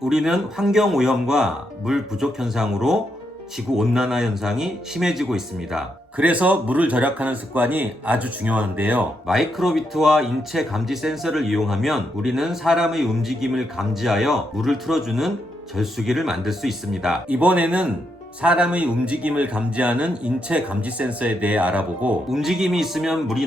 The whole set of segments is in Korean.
우리는 환경 오염과 물 부족 현상으로 지구 온난화 현상이 심해지고 있습니다. 그래서 물을 절약하는 습관이 아주 중요한데요. 마이크로비트와 인체 감지 센서를 이용하면 우리는 사람의 움직임을 감지하여 물을 틀어주는 절수기를 만들 수 있습니다. 이번에는 사람의 움직임을 감지하는 인체 감지 센서에 대해 알아보고 움직임이 있으면 물이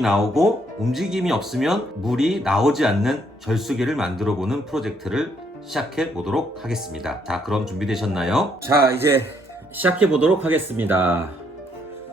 나오고 움직임이 없으면 물이 나오지 않는 절수기를 만들어 보는 프로젝트를 시작해 보도록 하겠습니다. 자, 그럼 준비되셨나요? 자, 이제 시작해 보도록 하겠습니다.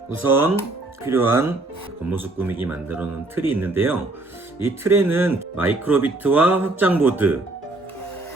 우선 필요한 겉모습 꾸미기 만들어 놓은 틀이 있는데요. 이 틀에는 마이크로비트와 확장보드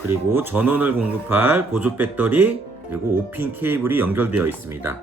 그리고 전원을 공급할 보조 배터리 그리고 오핀 케이블이 연결되어 있습니다.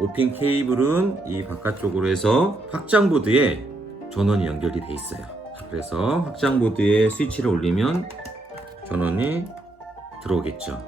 오핀 케이블은 이 바깥쪽으로 해서 확장보드에 전원이 연결이 돼 있어요. 그래서 확장보드에 스위치를 올리면 전원이 들어오겠죠.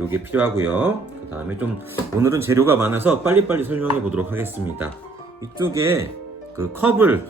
요게 필요하고요. 그 다음에 좀 오늘은 재료가 많아서 빨리빨리 설명해 보도록 하겠습니다. 이쪽에 그 컵을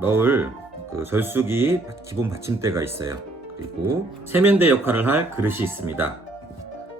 넣을 그 절수기 기본 받침대가 있어요. 그리고 세면대 역할을 할 그릇이 있습니다.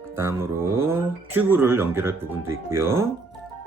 그 다음으로 튜브를 연결할 부분도 있고요.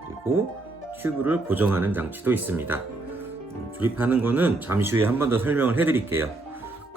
그리고 튜브를 고정하는 장치도 있습니다. 음, 조립하는 거는 잠시 후에 한 번 더 설명을 해드릴게요.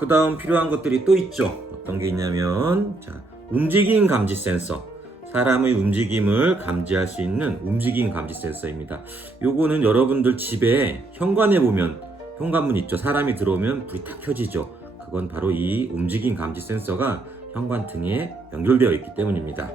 그 다음 필요한 것들이 또 있죠. 어떤 게 있냐면, 자, 움직임 감지 센서. 사람의 움직임을 감지할 수 있는 움직임 감지 센서입니다. 요거는 여러분들 집에 현관에 보면 현관문 있죠. 사람이 들어오면 불이 탁 켜지죠. 그건 바로 이 움직임 감지 센서가 현관 등에 연결되어 있기 때문입니다.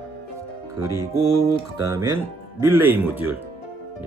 그리고 그 다음엔 릴레이 모듈.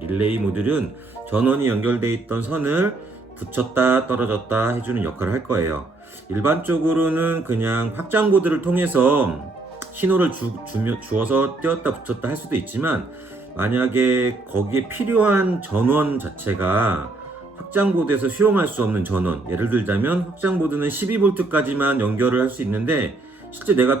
릴레이 모듈은 전원이 연결되어 있던 선을 붙였다 떨어졌다 해주는 역할을 할 거예요. 일반적으로는 그냥 확장보드를 통해서 신호를 주, 주며, 주어서 띄웠다 붙였다 할 수도 있지만 만약에 거기에 필요한 전원 자체가 확장보드에서 수용할 수 없는 전원 예를 들자면 확장보드는 12V까지만 연결을 할 수 있는데 실제 내가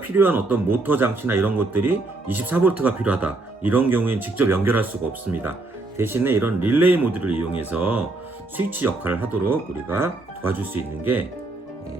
필요한 어떤 모터 장치나 이런 것들이 24V가 필요하다 이런 경우엔 직접 연결할 수가 없습니다 대신에 이런 릴레이 모듈을 이용해서 스위치 역할을 하도록 우리가 도와줄 수 있는 게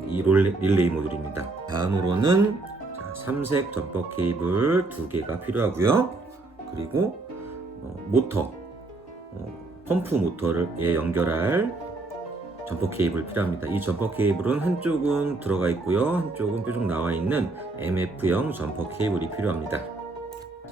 이 릴레이 모듈입니다 다음으로는 자, 삼색 점퍼 케이블 두 개가 필요하고요 그리고 어, 모터 어, 펌프 모터를 에 연결할 점퍼 케이블 필요합니다. 이 점퍼 케이블은 한쪽은 들어가 있고요. 한쪽은 뾰족 나와 있는 MF형 점퍼 케이블이 필요합니다.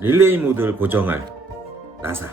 릴레이 모드를 고정할 나사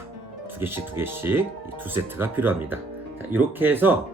두 개씩 두 개씩 이두 세트가 필요합니다. 자, 이렇게 해서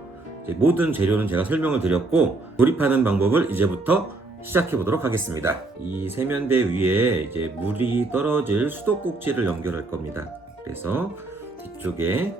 모든 재료는 제가 설명을 드렸고 조립하는 방법을 이제부터 시작해 보도록 하겠습니다. 이 세면대 위에 이제 물이 떨어질 수도꼭지를 연결할 겁니다. 그래서 뒤쪽에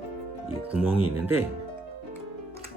이 구멍이 있는데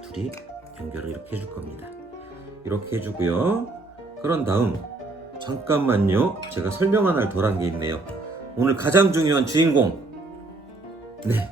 둘이 연결을 이렇게 해줄 겁니다. 이렇게 해주고요. 그런 다음 잠깐만요. 제가 설명 하나를 덜한 게 있네요. 오늘 가장 중요한 주인공. 네.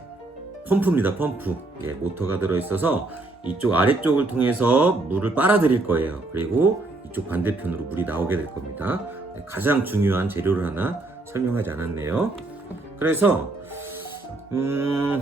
펌프입니다. 펌프. 예, 모터가 들어있어서 이쪽 아래쪽을 통해서 물을 빨아들일 거예요. 그리고 이쪽 반대편으로 물이 나오게 될 겁니다. 네, 가장 중요한 재료를 하나 설명하지 않았네요. 그래서 음,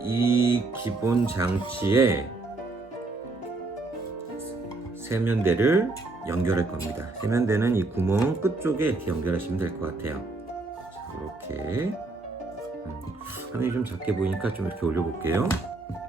이 기본 장치에 세면대를 연결할 겁니다. 세면대는 이 구멍 끝쪽에 이렇게 연결하시면 될 것 같아요. 자, 이렇게 음, 화면이 좀 작게 보이니까 좀 이렇게 올려볼게요.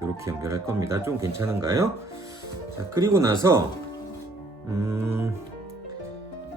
이렇게 연결할 겁니다. 좀 괜찮은가요? 자, 그리고 나서 음,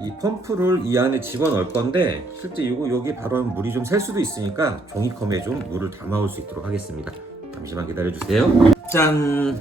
이 펌프를 이 안에 집어넣을 건데 실제 이거 여기 바로 물이 좀 셀 수도 있으니까 종이컵에 좀 물을 담아올 수 있도록 하겠습니다. 잠시만 기다려 주세요. 짠.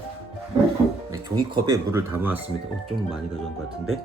네, 종이컵에 물을 담아왔습니다. 어, 좀 많이 가져온 것 같은데.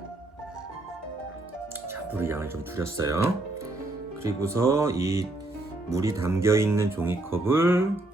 자, 물의 양을 좀 줄였어요. 그리고서 이 물이 담겨 있는 종이컵을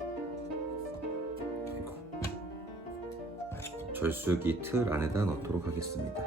절수기 틀 안에다 넣도록 하겠습니다.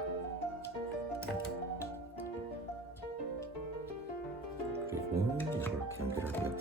그리고 이렇게 연결하고요.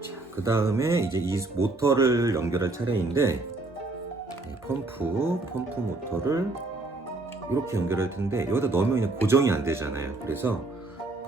자, 그 다음에 이제 이 모터를 연결할 차례인데 네, 펌프, 펌프 모터를 이렇게 연결할 텐데 여기다 넣으면 그냥 고정이 안 되잖아요. 그래서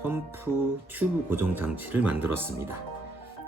펌프 튜브 고정 장치를 만들었습니다.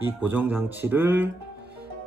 이 고정 장치를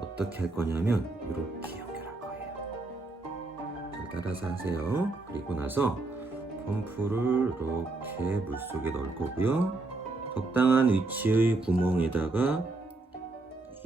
어떻게 할 거냐면 이렇게 연결할 거예요. 잘 따라서 하세요. 그리고 나서 펌프를 이렇게 물속에 넣을 거고요. 적당한 위치의 구멍에다가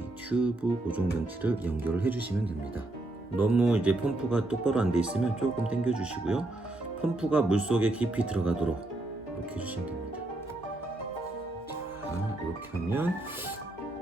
이 튜브 고정 장치를 연결을 해주시면 됩니다. 너무 이제 펌프가 똑바로 안 돼 있으면 조금 당겨 주시고요. 펌프가 물속에 깊이 들어가도록 이렇게 해주시면 됩니다. 자, 이렇게 하면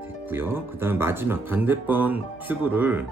됐고요. 그 다음 마지막 반대번 튜브를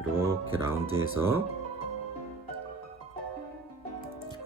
이렇게 라운드해서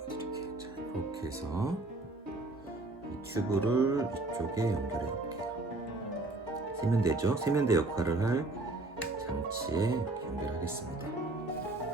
이렇게 자, 이렇게 해서 이 튜브를 이쪽에 연결해 볼게요. 세면대죠? 세면대 역할을 할 장치에 연결하겠습니다.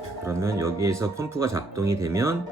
자, 그러면 여기에서 펌프가 작동이 되면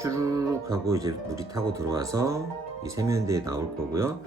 쭈르륵 하고 이제 물이 타고 들어와서 이 세면대에 나올 거고요.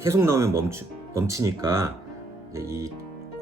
계속 나오면 멈추, 멈추니까 이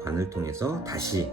관을 통해서 다시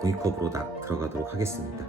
종이컵으로 나, 들어가도록 하겠습니다.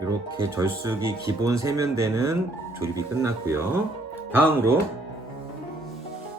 이렇게 절수기 기본 세면대는 조립이 끝났고요. 다음으로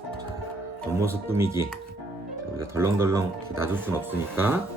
자, 겉모습 꾸미기 자, 우리가 덜렁덜렁 놔둘 순 없으니까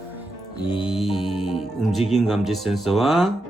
이 움직임 감지 센서와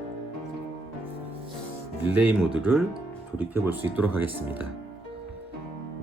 릴레이 모드를 조립해 볼 수 있도록 하겠습니다.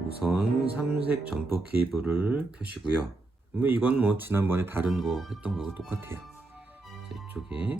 우선 삼색 점퍼 케이블을 펴시고요. 뭐 이건 뭐 지난번에 다른 거 했던 거하고 똑같아요. 자, 이쪽에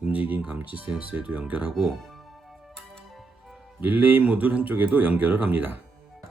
움직임 감지 센서에도 연결하고 릴레이 모듈 한쪽에도 연결을 합니다.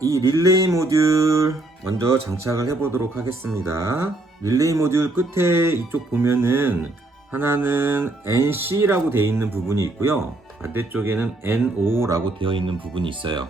이 릴레이 모듈 먼저 장착을 해 보도록 하겠습니다. 릴레이 모듈 끝에 이쪽 보면은 하나는 NC라고 되어 있는 부분이 있고요. 반대쪽에는 NO라고 되어 있는 부분이 있어요.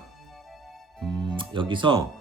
음, 여기서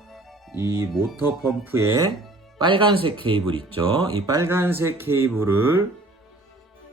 이 모터 펌프에 빨간색 케이블 있죠. 이 빨간색 케이블을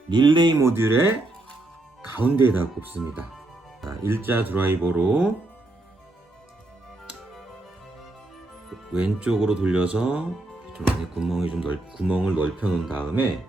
릴레이 모듈의 가운데에다 꼽습니다. 자, 일자 드라이버로 왼쪽으로 돌려서 좀 안에 구멍이 좀 넓, 구멍을 넓혀 놓은 다음에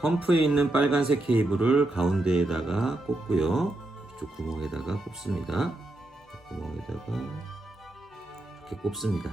펌프에 있는 빨간색 케이블을 가운데에다가 꽂고요. 이쪽 구멍에다가 꼽습니다. 구멍에다가 이렇게 꼽습니다.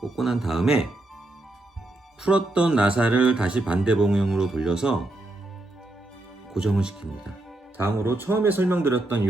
꽂고 난 다음에 풀었던 나사를 다시 반대 방향으로 돌려서 고정을 시킵니다. 다음으로 처음에 설명드렸던 이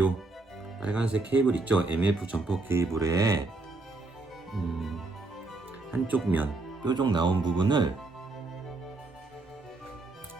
빨간색 케이블 있죠? MF 점퍼 케이블의 음, 한쪽 면 뾰족 나온 부분을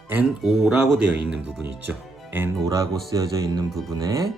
NO라고 되어 있는 부분이 있죠. NO라고 쓰여져 있는 부분에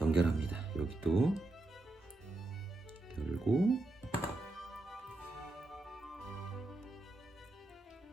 연결합니다. 여기도 열고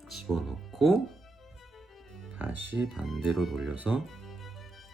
집어넣고 다시 반대로 돌려서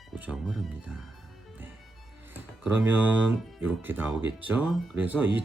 고정을 합니다. 네. 그러면 이렇게 나오겠죠. 그래서 이,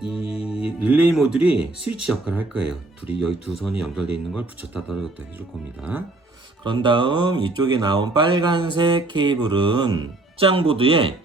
이 릴레이 모듈이 스위치 역할을 할 거예요. 둘이 여기 두 선이 연결되어 있는 걸 붙였다 떨어졌다 해줄 겁니다. 그런 다음 이쪽에 나온 빨간색 케이블은 확장보드에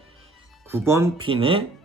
9번 핀에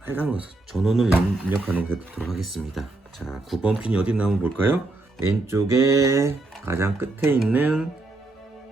빨간 것 전원을 입력하는 거 해보도록 하겠습니다. 자, 9번 핀이 어디 나오면 볼까요? 왼쪽에 가장 끝에 있는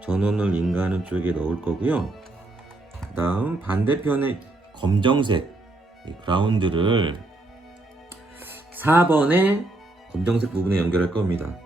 전원을 인가하는 쪽에 넣을 거고요. 그 다음 반대편에 검정색 이 그라운드를 4번에 검정색 부분에 연결할 겁니다.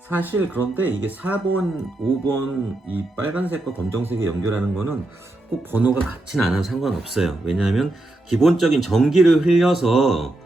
사실 그런데 이게 4번, 5번 이 빨간색과 검정색에 연결하는 거는 꼭 번호가 같진 않아도 상관없어요. 왜냐하면 기본적인 전기를 흘려서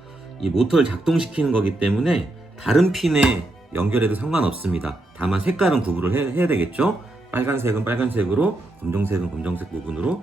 이 모터를 작동시키는 거기 때문에 다른 핀에 연결해도 상관없습니다. 다만 색깔은 구분을 해, 해야 되겠죠? 빨간색은 빨간색으로, 검정색은 검정색 부분으로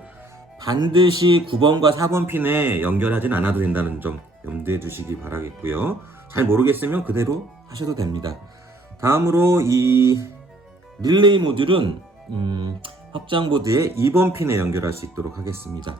반드시 9번과 4번 핀에 연결하진 않아도 된다는 점 염두에 두시기 바라겠고요. 잘 모르겠으면 그대로 하셔도 됩니다. 다음으로 이 릴레이 모듈은 음, 확장보드에 2번 핀에 연결할 수 있도록 하겠습니다.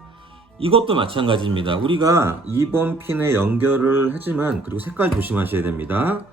이것도 마찬가지입니다. 우리가 2번 핀에 연결을 하지만 그리고 색깔 조심하셔야 됩니다.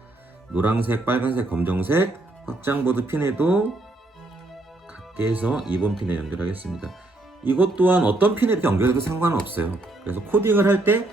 노란색, 빨간색, 검정색 확장보드 핀에도 해서 2번 핀에 연결하겠습니다. 이것 또한 어떤 핀에 연결해도 상관은 없어요. 그래서 코딩을 할 때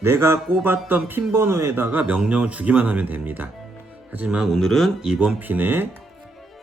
내가 꼽았던 핀 번호에다가 명령을 주기만 하면 됩니다. 하지만 오늘은 2번 핀에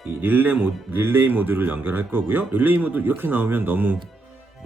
이 릴레이, 모, 릴레이 모드를 연결할 거고요. 릴레이 모드 이렇게 나오면 너무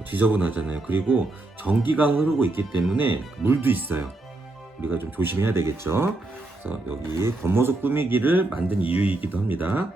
지저분하잖아요. 그리고 전기가 흐르고 있기 때문에 물도 있어요. 우리가 좀 조심해야 되겠죠. 그래서 여기 겉모습 꾸미기를 만든 이유이기도 합니다.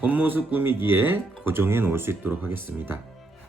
겉모습 꾸미기에 고정해 놓을 수 있도록 하겠습니다.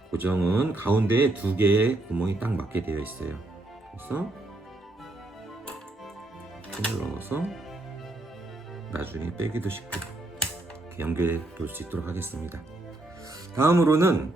고정은 가운데에 두 개의 구멍이 딱 맞게 되어 있어요. 그래서 핀을 넣어서 나중에 빼기도 이렇게 연결해 놓을 수 있도록 하겠습니다. 다음으로는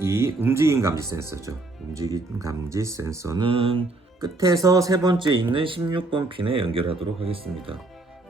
이 움직임 감지 센서죠. 움직임 감지 센서는 끝에서 세 번째 있는 16번 핀에 연결하도록 하겠습니다.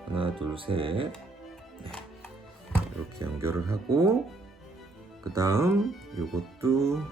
하나, 둘, 셋. 네. 이렇게 연결을 하고 그 다음 이것도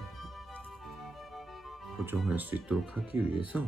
고정할 수 있도록 하기 위해서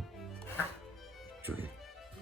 이쪽에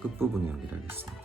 끝부분에 연결하겠습니다.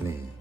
네.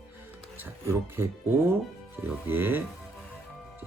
자, 이렇게 했고 여기에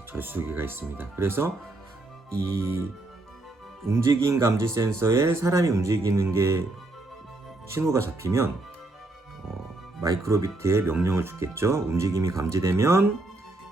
절수기가 있습니다. 그래서 이 움직임 감지 센서에 사람이 움직이는 게 신호가 잡히면 어, 마이크로비트에 명령을 주겠죠. 움직임이 감지되면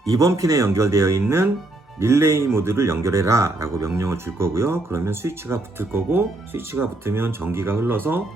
이번 핀에 연결되어 있는 릴레이 모드를 연결해라 라고 명령을 줄 거고요. 그러면 스위치가 붙을 거고 스위치가 붙으면 전기가 흘러서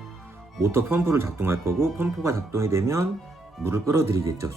모터 펌프를 작동할 거고 펌프가 작동이 되면 물을 끌어들이겠죠.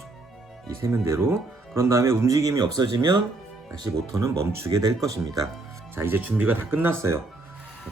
이 세면대로. 그런 다음에 움직임이 없어지면 다시 모터는 멈추게 될 것입니다. 자, 이제 준비가 다 끝났어요.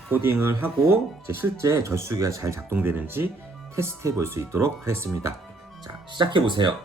코딩을 하고 실제 절수기가 잘 작동되는지 테스트해 볼 수 있도록 하겠습니다. 자, 시작해 보세요.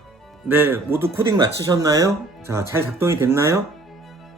네, 모두 코딩 마치셨나요? 자, 잘 작동이 됐나요?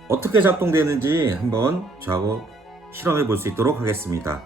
어떻게 작동되는지 한번 저하고 실험해 볼 수 있도록 하겠습니다.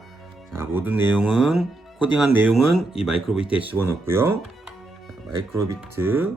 자, 모든 내용은 코딩한 내용은 이 마이크로비트에 집어넣고요. 자, 마이크로비트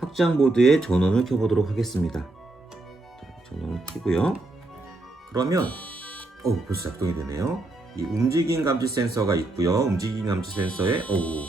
확장 보드에 전원을 켜보도록 하겠습니다. 자, 전원을 켜고요. 그러면 어 벌써 작동이 되네요. 이 움직임 감지 센서가 있고요. 움직임 감지 센서에 어우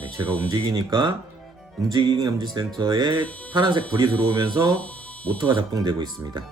네, 제가 움직이니까 움직임 감지 센서에 파란색 불이 들어오면서 모터가 작동되고 있습니다. 자,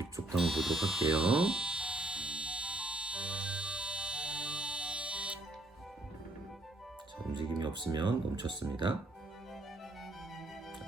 이쪽도 한번 보도록 할게요. 자, 움직임이 없으면 멈췄습니다.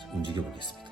자, 움직여 보겠습니다.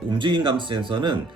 움직임 감지 센서는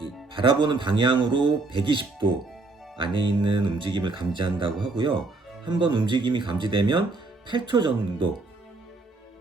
이 바라보는 방향으로 120도 안에 있는 움직임을 감지한다고 하고요. 한번 움직임이 감지되면 8초 정도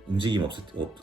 움직임 없,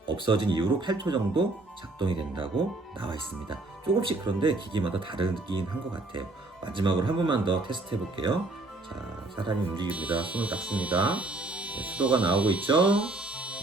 없어진 이후로 8초 정도 작동이 된다고 나와 있습니다. 조금씩 그런데 기기마다 다르긴 한 것 같아요. 마지막으로 한 번만 더 테스트 해볼게요. 자, 사람이 움직입니다. 손을 닦습니다. 네, 수도가 나오고 있죠?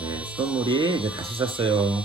네, 수돗물이 이제 다시 샀어요.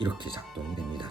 이렇게 작동이 됩니다.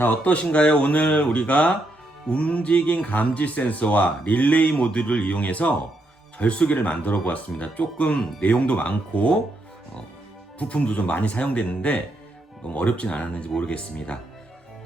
자, 어떠신가요? 오늘 우리가 움직임 감지 센서와 릴레이 모드를 이용해서 절수기를 만들어 보았습니다. 조금 내용도 많고 어, 부품도 좀 많이 사용됐는데 너무 어렵진 않았는지 모르겠습니다.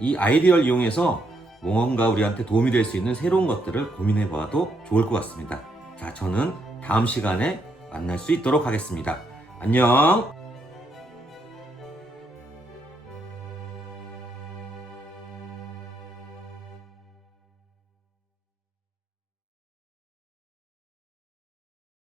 이 아이디어를 이용해서 뭔가 우리한테 도움이 될 수 있는 새로운 것들을 고민해 보아도 좋을 것 같습니다. 자, 저는 다음 시간에 만날 수 있도록 하겠습니다. 안녕!